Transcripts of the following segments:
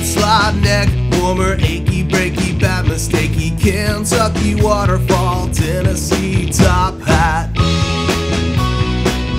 mudslide neck warmer, achy, breaky, bad mistakey, Kentucky waterfall, Tennessee top hat,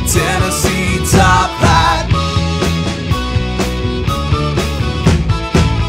Tennessee top hat.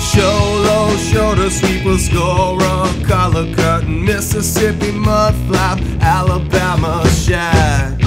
Show low shoulder sweeper, score run, collar cutting, Mississippi mud flap, Alabama shag.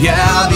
Yeah,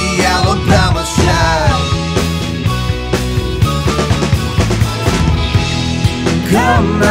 Come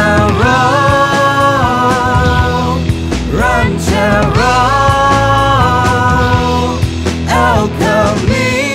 Camino.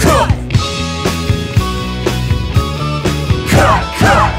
Cut, cut, cut.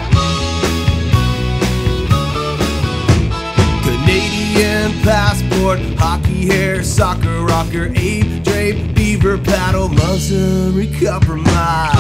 Canadian passport, hockey hair, soccer rocker, ape drape, beaver paddle, Missouri compromise.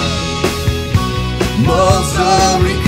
Missouri compromise.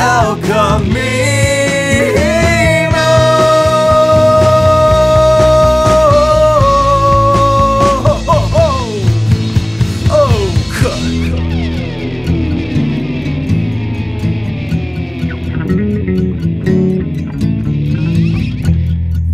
El Camino. Oh, cut.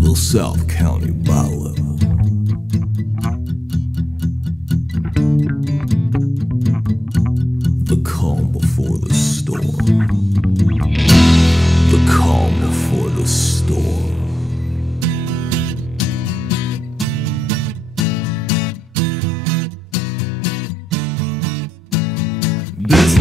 The South County Bottle. The calm before the storm.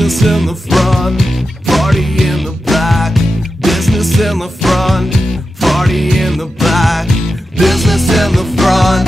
Business in the front, party in the back. Business in the front, party in the back. Business in the front,